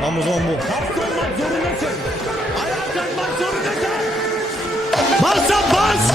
Tamam o zaman bu. Hasta olmak zorundasın. Ayağa kalkmak zorundasın. Bassa bas.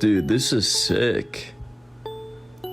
Dude, this is sick.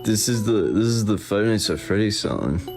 This is the this is the Five Nights at Freddy's song.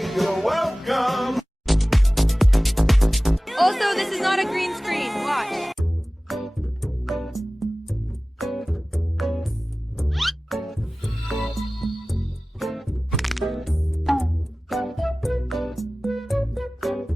a green screen. Watch.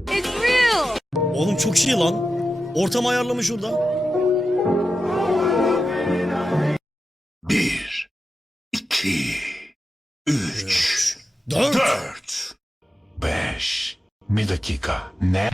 It's real. Oğlum çok iyi lan. Ortam ayarlamış orada. Bir, iki, üç, Dört. dört, beş. Bir dakika. Ne?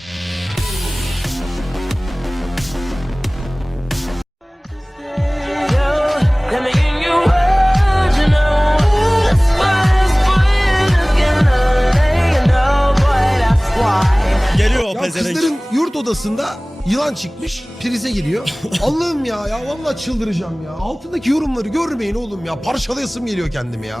Odasında yılan çıkmış prize giriyor. Allah'ım ya ya vallahi çıldıracağım ya. Altındaki yorumları görmeyin oğlum ya. Parçalayasım geliyor kendimi ya.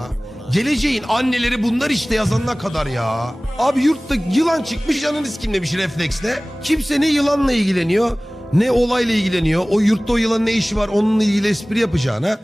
Geleceğin anneleri bunlar işte yazanına kadar ya. Abi yurtta yılan çıkmış canını sikimlemiş refleksle. Kimse ne yılanla ilgileniyor ne olayla ilgileniyor. O yurtta o yılanın ne işi var onunla ilgili espri yapacağına.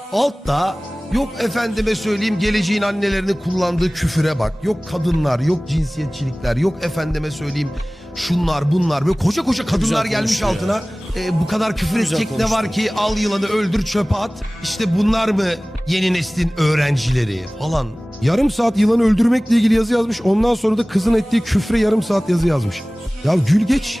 Altta yok efendime söyleyeyim geleceğin annelerini kullandığı küfüre bak. Yok kadınlar, yok cinsiyetçilikler, yok efendime söyleyeyim şunlar bunlar. Böyle koca koca kadınlar gelmiş altına. E, bu kadar küfür Güzel edecek ne konuştu. var ki al yılanı öldür çöpe at. İşte bunlar mı yeni neslin öğrencileri falan. Yarım saat yılanı öldürmekle ilgili yazı yazmış. Ondan sonra da kızın ettiği küfre yarım saat yazı yazmış. Ya gül geç.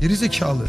Geri zekalı.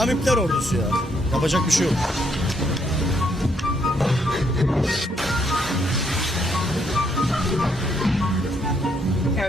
Amipler ordusu ya. Yapacak bir şey yok.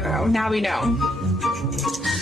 Go. Now we know.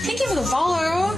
Thank you for the follow.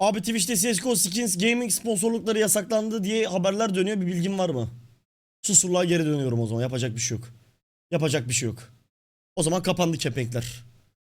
Abi Twitch'te CSGO Skins Gaming sponsorlukları yasaklandı diye haberler dönüyor. Bir bilgin var mı? Susurluğa geri dönüyorum o zaman. Yapacak bir şey yok. Yapacak bir şey yok. O zaman kapandı kepenkler.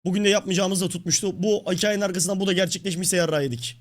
Bugün de yapmayacağımız da tutmuştu. Bu hikayenin arkasından bu da gerçekleşmişse yarrağı yedik.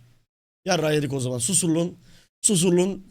Yarrağı yedik o zaman. Susurluğun, Susurluğun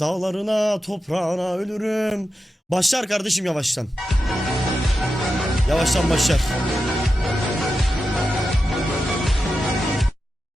dağlarına, toprağına ölürüm. Başlar kardeşim yavaştan. Yavaştan başlar.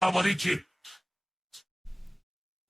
Var iki.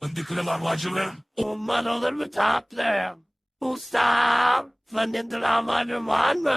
Fındıklı lahmacunlarım. Aman olur mu tatlım? Ustam, fındığın lahmacun var mı?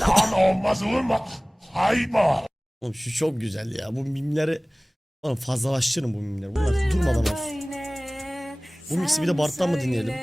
Lan olmaz olur mu? Hayma. Oğlum şu çok güzel ya. Bu mimleri Oğlum fazlalaştırın bu mimleri. Bunlar durmadan olsun. Bu mixi bir de Bart'tan mı dinleyelim?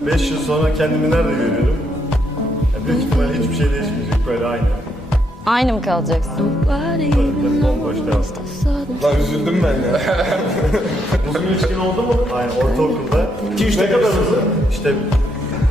Beş yıl sonra kendimi nerede görüyorum? Ya büyük ihtimalle hiçbir şey değişmeyecek böyle aynı. Aynı mı kalacaksın? Lan üzüldüm ben ya. uzun ilişkin oldu mu? Aynen ortaokulda. ne kadar uzun? İşte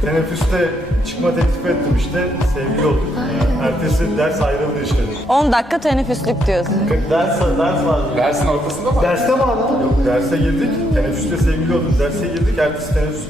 teneffüste çıkma teklif ettim işte sevgili olduk. Yani ertesi ders ayrıldı işte. 10 dakika teneffüslük diyorsun. Ders, ders vardı. Dersin ortasında mı? Derste mi adam? Yok derse girdik. Teneffüste sevgili olduk. Derse girdik. Ertesi teneffüs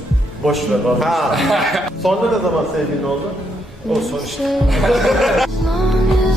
boş ver vazgeçtim. Sonra ne zaman sevgilin oldu? O son işte.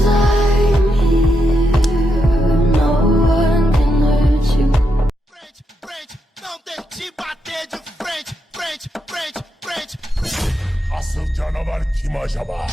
Asıl canavar kim acaba?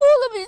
Oğlum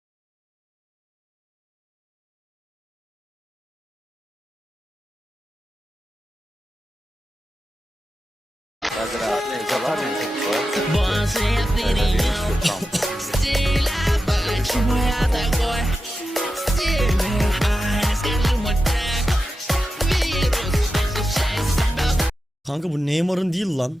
Kanka bu Neymar'ın değil lan.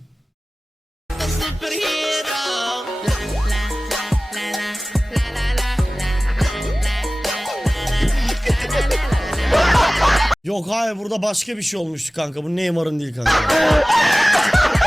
Yok hayır burada başka bir şey olmuştu kanka. Bu Neymar'ın değil kanka.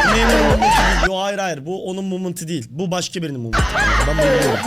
Moment'i değil. Yok hayır hayır. Bu onun moment'i değil. Bu başka birinin moment'i. Ben bunu biliyorum.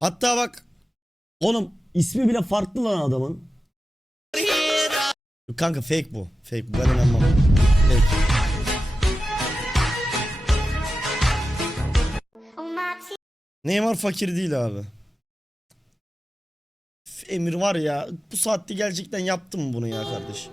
Hatta bak. Oğlum ismi bile farklı lan adamın. Kanka fake bu. Fake bu. Ben inanmam. Fake. Neymar fakir değil abi. Emir var ya bu saatte gerçekten yaptın mı bunu ya kardeş?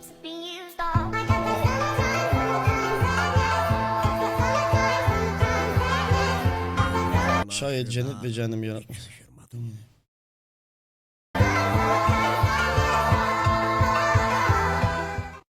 Şayet cennet ve cehennem yaratmaz.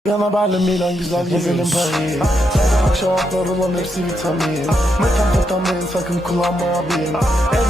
Yana Berlin Milan güzel gezelim Paris Her akşam haplar olan hepsi vitamin Metamfetamin sakın kullanma abim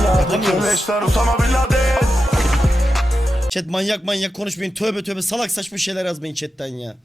Yapamıyoruz. köleşler Usama Bin Laden Chat manyak manyak konuşmayın. Tövbe tövbe salak saçma şeyler yazmayın chatten ya.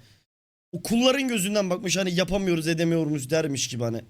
O kulların gözünden bakmış hani yapamıyoruz edemiyoruz dermiş gibi hani.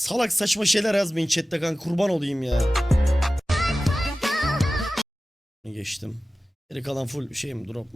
Salak saçma şeyler yazmayın chatte kanka kurban olayım ya. Geçtim. Geri kalan full şey mi drop?